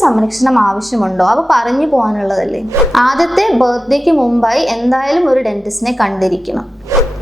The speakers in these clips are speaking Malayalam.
സംരക്ഷണം ആവശ്യമുണ്ടോ? അവ പറഞ്ഞു പോകാനുള്ളതല്ലേ? ആദ്യത്തെ ബർത്ത്ഡേക്ക് മുമ്പായി എന്തായാലും ഒരു ഡെന്റിസ്റ്റിനെ കണ്ടിരിക്കണം.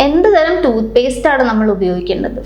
എന്ത് തരം ടൂത്ത് ആണ് നമ്മൾ ഉപയോഗിക്കേണ്ടത്?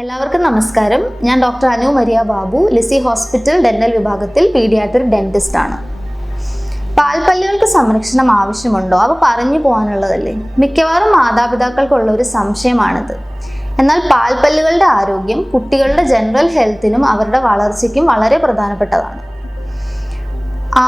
എല്ലാവർക്കും നമസ്കാരം. ഞാൻ doctor Anu Maria Babu Lisie hospital dental വിഭാഗത്തിൽ പീഡിയാട്രിക് ഡെന്റിസ്റ്റ് ആണ്. പാൽപ്പല്ലുകൾക്ക് സംരക്ഷണം ആവശ്യമുണ്ടോ? അവ പറഞ്ഞു പോകാനുള്ളതല്ലേ? മിക്കവാറും മാതാപിതാക്കൾക്കുള്ള ഒരു സംശയമാണിത്. എന്നാൽ പാൽപ്പല്ലുകളുടെ ആരോഗ്യം കുട്ടികളുടെ ജനറൽ ഹെൽത്തിനും അവരുടെ വളർച്ചയ്ക്കും വളരെ പ്രധാനപ്പെട്ടതാണ്.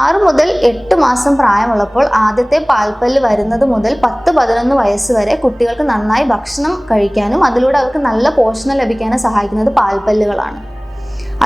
ആറ് മുതൽ എട്ട് മാസം പ്രായമുള്ളപ്പോൾ ആദ്യത്തെ പാൽപ്പല്ല് വരുന്നത് മുതൽ പത്ത് പതിനൊന്ന് വയസ്സ് വരെ കുട്ടികൾക്ക് നന്നായി ഭക്ഷണം കഴിക്കാനും അതിലൂടെ അവർക്ക് നല്ല പോഷണം ലഭിക്കാനും സഹായിക്കുന്നത് പാൽപ്പല്ലുകളാണ്.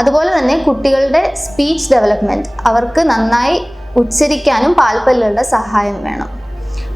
അതുപോലെ തന്നെ കുട്ടികളുടെ സ്പീച്ച് ഡെവലപ്മെന്റ് അവർക്ക് നന്നായി ഉച്ചരിക്കാനും പാൽപ്പല്ലുകളുടെ സഹായം വേണം.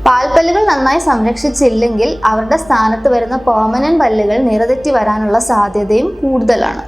പാൽപ്പല്ലുകൾ നന്നായി സംരക്ഷിച്ചില്ലെങ്കിൽ അവരുടെ സ്ഥാനത്ത് വരുന്ന പെർമനന്റ് പല്ലുകൾ നിറതെറ്റി വരാനുള്ള സാധ്യതയും കൂടുതലാണ്.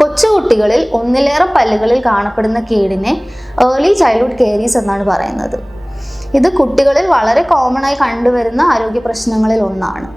കൊച്ചുകുട്ടികളിൽ ഒന്നിലേറെ പല്ലുകളിൽ കാണപ്പെടുന്ന കേടിനെ ഏർലി ചൈൽഡ്ഹുഡ് കേരീസ് എന്നാണ് പറയുന്നത്. ഇത് കുട്ടികളിൽ വളരെ കോമൺ ആയി കണ്ടുവരുന്ന ആരോഗ്യ പ്രശ്നങ്ങളിൽ ഒന്നാണ്.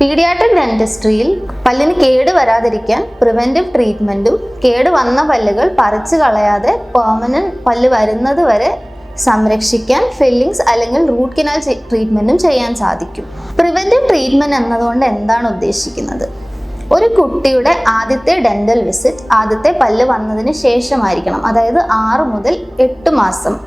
പീഡിയാട്രിക് ഡെന്റിസ്ട്രിയിൽ പല്ലിന് കേട് വരാതിരിക്കാൻ പ്രിവെന്റീവ് ട്രീറ്റ്മെന്റും കേട് വന്ന പല്ലുകൾ പറിച്ചു കളയാതെ പെർമനന്റ് പല്ല് വരുന്നത് വരെ സംരക്ഷിക്കാൻ ഫില്ലിങ്സ് അല്ലെങ്കിൽ റൂട്ട് കനാൽ ട്രീറ്റ്മെന്റും ചെയ്യാൻ സാധിക്കും. പ്രിവെന്റീവ് ട്രീറ്റ്മെന്റ് എന്നതുകൊണ്ട് എന്താണ് ഉദ്ദേശിക്കുന്നത്? ഒരു കുട്ടിയുടെ ആദ്യത്തെ ഡെന്റൽ വിസിറ്റ് ആദ്യത്തെ പല്ല് വന്നതിന് ശേഷമായിരിക്കണം. അതായത് ആറ് മുതൽ എട്ട് മാസം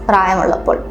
പ്രായമുള്ളപ്പോൾ.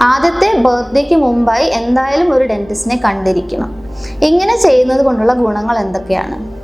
ആദ്യത്തെ ബർത്ത്ഡേക്ക് മുമ്പായി എന്തായാലും ഒരു ഡെന്റിസ്റ്റിനെ കണ്ടിരിക്കണം. ഇങ്ങനെ ചെയ്യുന്നത് കൊണ്ടുള്ള ഗുണങ്ങൾ എന്തൊക്കെയാണ്?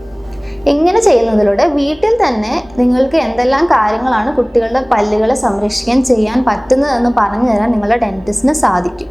ഇങ്ങനെ ചെയ്യുന്നതിലൂടെ വീട്ടിൽ തന്നെ നിങ്ങൾക്ക് എന്തെല്ലാം കാര്യങ്ങളാണ് കുട്ടികളുടെ പല്ലുകളെ സംരക്ഷിക്കാൻ ചെയ്യാൻ പറ്റുന്നതെന്ന് പറഞ്ഞു തരാൻ നിങ്ങളുടെ ഡെന്റിസ്റ്റിന് സാധിക്കും.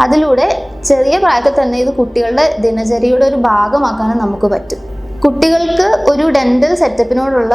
അതിലൂടെ ചെറിയ പ്രായത്തിൽ തന്നെ ഇത് കുട്ടികളുടെ ദിനചര്യയുടെ ഒരു ഭാഗമാക്കാനും നമുക്ക് പറ്റും. കുട്ടികൾക്ക് ഒരു ഡെന്റൽ സെറ്റപ്പിനോടുള്ള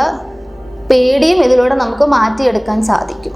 പേടിയും ഇതിലൂടെ നമുക്ക് മാറ്റിയെടുക്കാൻ സാധിക്കും.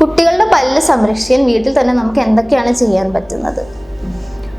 കുട്ടികളുടെ പല്ല് സംരക്ഷിക്കാൻ വീട്ടിൽ തന്നെ നമുക്ക് എന്തൊക്കെയാണ് ചെയ്യാൻ പറ്റുന്നത്?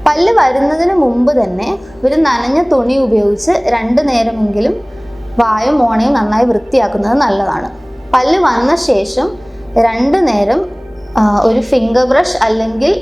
പല്ല് വരുന്നതിന് മുമ്പ് തന്നെ ഒരു നനഞ്ഞ തുണി ഉപയോഗിച്ച് രണ്ടു നേരമെങ്കിലും വായും മോണയും നന്നായി വൃത്തിയാക്കുന്നത് നല്ലതാണ്. പല്ല് വന്ന ശേഷം രണ്ട് നേരം ഒരു ഫിംഗർ ബ്രഷ് അല്ലെങ്കിൽ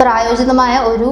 പ്രായോജിതമായ ഒരു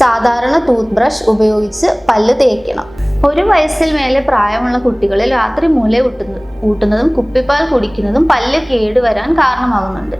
സാധാരണ ടൂത്ത് ബ്രഷ് ഉപയോഗിച്ച് പല്ല് തേക്കണം. ഒരു വയസ്സിൽ മേലെ പ്രായമുള്ള കുട്ടികളിൽ രാത്രി മുല ഊട്ടുന്ന ഊട്ടുന്നതും കുപ്പിപ്പാൽ കുടിക്കുന്നതും പല്ല് കേടുവരാൻ കാരണമാകുന്നുണ്ട്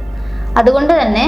അതുകൊണ്ട് തന്നെ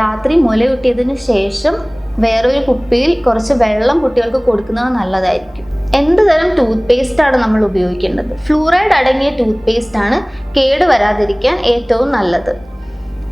രാത്രി മുലയൂട്ടിയതിന് ശേഷം വേറൊരു കുപ്പിയിൽ കുറച്ച് വെള്ളം കുട്ടികൾക്ക് കൊടുക്കുന്നത് നല്ലതായിരിക്കും. എന്ത് തരം ടൂത്ത് പേസ്റ്റാണ് നമ്മൾ ഉപയോഗിക്കേണ്ടത്? ഫ്ലൂറൈഡ് അടങ്ങിയ ടൂത്ത് ആണ് കേട് വരാതിരിക്കാൻ ഏറ്റവും നല്ലത്.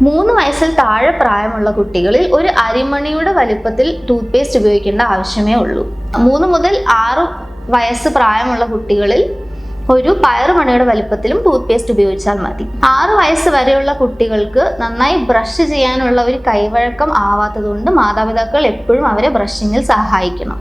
മൂന്ന് വയസ്സിൽ താഴെ പ്രായമുള്ള കുട്ടികളിൽ ഒരു അരിമണിയുടെ വലിപ്പത്തിൽ ടൂത്ത് പേസ്റ്റ് ഉപയോഗിക്കേണ്ട ആവശ്യമേ ഉള്ളൂ. മൂന്ന് മുതൽ ആറ് വയസ്സ് പ്രായമുള്ള കുട്ടികളിൽ ഒരു പയറുമണിയുടെ വലിപ്പത്തിലും ടൂത്ത് പേസ്റ്റ് ഉപയോഗിച്ചാൽ മതി. ആറു വയസ്സ് വരെയുള്ള കുട്ടികൾക്ക് നന്നായി ബ്രഷ് ചെയ്യാനുള്ള ഒരു കൈവഴക്കം ആവാത്തതുകൊണ്ട് മാതാപിതാക്കൾ എപ്പോഴും അവരെ ബ്രഷിങ്ങിൽ സഹായിക്കണം.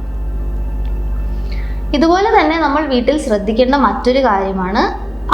ഇതുപോലെ തന്നെ നമ്മൾ വീട്ടിൽ ശ്രദ്ധിക്കേണ്ട മറ്റൊരു കാര്യമാണ്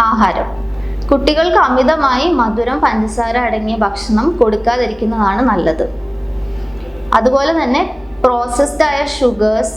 ആഹാരം. കുട്ടികൾക്ക് അമിതമായി മധുരം പഞ്ചസാര അടങ്ങിയ ഭക്ഷണം കൊടുക്കാതിരിക്കുന്നതാണ് നല്ലത്. അതുപോലെ തന്നെ പ്രോസസ്ഡ് ആയ ഷുഗേഴ്സ്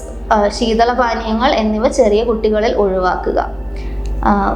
ശീതളപാനീയങ്ങൾ എന്നിവ ചെറിയ കുട്ടികളിൽ ഒഴിവാക്കുക.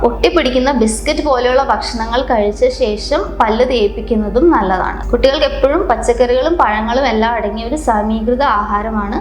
ഒട്ടിപ്പിടിക്കുന്ന ബിസ്ക്കറ്റ് പോലെയുള്ള ഭക്ഷണങ്ങൾ കഴിച്ച ശേഷം പല്ല് തേപ്പിക്കുന്നതും നല്ലതാണ്. കുട്ടികൾക്ക് എപ്പോഴും പച്ചക്കറികളും പഴങ്ങളും എല്ലാം അടങ്ങിയ ഒരു സമീകൃത ആഹാരമാണ്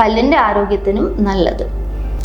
പല്ലിന്റെ ആരോഗ്യത്തിനും നല്ലത്.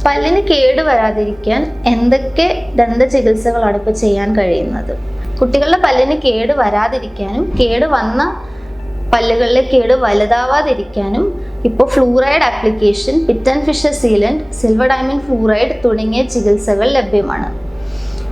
പല്ലിന് കേട് വരാതിരിക്കാൻ എന്തൊക്കെ ദന്ത ചികിത്സകളാണ് ഇപ്പോൾ ചെയ്യാൻ കഴിയുന്നത്? കുട്ടികളുടെ പല്ലിന് കേട് വരാതിരിക്കാനും കേട് വന്ന പല്ലുകളിലെ കേട് വലുതാവാതിരിക്കാനും ഇപ്പോൾ fluoride application pit and fissure sealant silver diamond fluoride തുടങ്ങിയ ചികിത്സകൾ ലഭ്യമാണ്.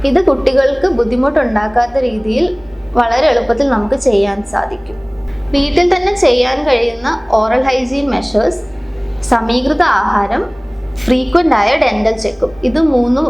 ഇത് കുട്ടികൾക്ക് ബുദ്ധിമുട്ടുണ്ടാക്കാത്ത രീതിയിൽ വളരെ എളുപ്പത്തിൽ നമുക്ക് ചെയ്യാൻ സാധിക്കും. വീട്ടിൽ തന്നെ ചെയ്യാൻ കഴിയുന്ന ഓറൽ ഹൈജീൻ മെഷേഴ്സ് സമീകൃത ആഹാരം ഫ്രീക്വന്റ് ആയ ഡെന്റൽ ചെക്കപ്പ് ഇത് മൂന്നും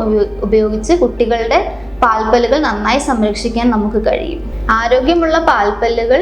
ഉപയോഗിച്ച് കുട്ടികളുടെ പാൽപ്പല്ലുകൾ നന്നായി സംരക്ഷിക്കാൻ നമുക്ക് കഴിയും. ആരോഗ്യമുള്ള പാൽപ്പല്ലുകൾ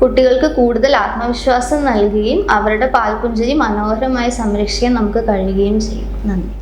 കുട്ടികൾക്ക് കൂടുതൽ ആത്മവിശ്വാസം നൽകുകയും അവരുടെ പാൽപുഞ്ചിരി മനോഹരമായി സംരക്ഷിക്കാൻ നമുക്ക് കഴിയുകയും ചെയ്യും. നന്ദി.